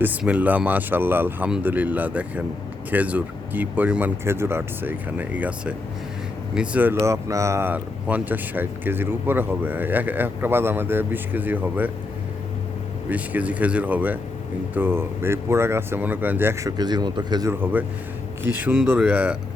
বিসমিল্লাহ মাশাল্লাহ আলহামদুলিল্লাহ, দেখেন খেজুর, কি পরিমাণ খেজুর আটছে এখানে এই গাছে। নিচে হলো আপনার পঞ্চাশ ষাট কেজির উপরে হবে, এক, একটা বাদামে দেয় বিশ কেজি হবে, বিশ কেজি খেজুর হবে, কিন্তু এই পোড়া গাছে মনে করেন যে একশো কেজির মতো খেজুর হবে। কি সুন্দর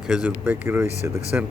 খেজুর পেকে রয়েছে, দেখছেন?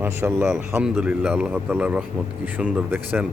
মাশাল্লাহ আলহামদুলিল্লাহ, আল্লাহ তালার রহমত, কি সুন্দর, দেখছেন?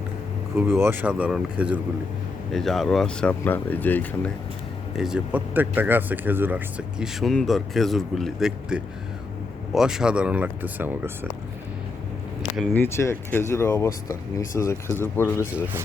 খুবই অসাধারণ খেজুরগুলি। এই যে আরও আছে আপনার, এই যে এইখানে, এই যে প্রত্যেকটা গাছে খেজুর আসছে। কি সুন্দর খেজুরগুলি দেখতে অসাধারণ লাগতেছে আমার কাছে। নিচে খেজুরের অবস্থা, নিচে যে খেজুর পড়ে রয়েছে, দেখেন,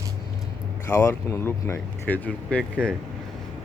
খাওয়ার কোনো লুক নাই। খেজুর পেকে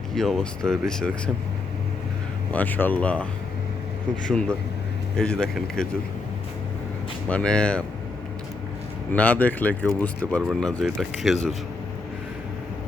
কি অবস্থা রয়েছে, দেখছেন? মাশাল্লাহ খুব সুন্দর। এই যে দেখেন খেজুর। মানে না দেখলে কেউ বুঝতে পারবেন না যে এটা খেজুর।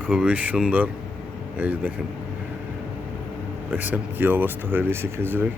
খুবই সুন্দর। এই যে দেখেন। দেখছেন কি অবস্থা হয়ে রয়েছে খেজুরের?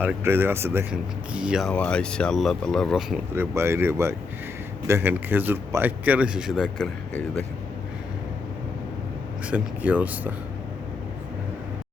আরেকটা আছে, দেখেন কি আওয়া আইসে আল্লাহ তাল্লাহ রহমত রে বাইরে বাই দেখেন খেজুর পাইকার সে দেখেন এই যে দেখেন। দেখছেন কি অবস্থা?